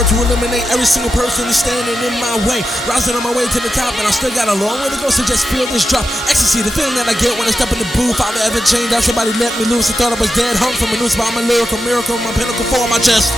eliminate every single person standing in my way. Rising on my way to the top, and I still got a long way to go, so just feel this drop. Ecstasy, the feeling that I get when I step in the booth. I'll never change. That somebody let me loose. I thought I was dead, hung from a noose, I'm lyrical miracle. My pinnacle form, I just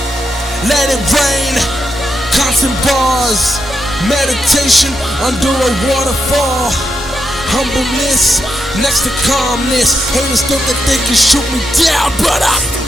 let it rain. Constant bars, meditation under a waterfall. Humbleness next to calmness. Haters think that they can shoot me down, but I.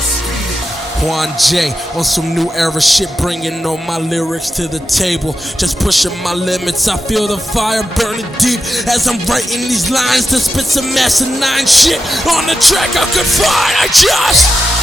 hwan jae on some new era shit, bringing all my lyrics to the table. Just pushing my limits. I feel the fire burning deep as I'm writing these lines to spit some asinine shit on the track I could find. I just.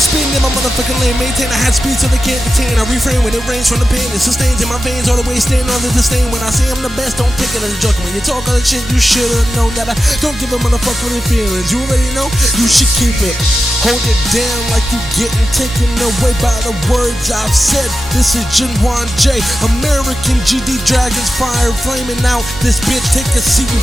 Still spinning in my motherfucking lane, maintain a high speed so they can't detain. I refrain when it rains from the pain, it sustains in my veins all the way, staying on the disdain. When I say I'm the best, don't take it as a joke. When you talk all that shit, you should've known that I don't give a motherfucker any feelings. You already know, you should keep it. Hold it down like you getting taken away by the words I've said. This is Jin hwan jae, American GD Dragons, fire flaming out. This bitch, take a seat, you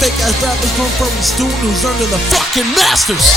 fake ass rappers come from a student who's under the fucking masters.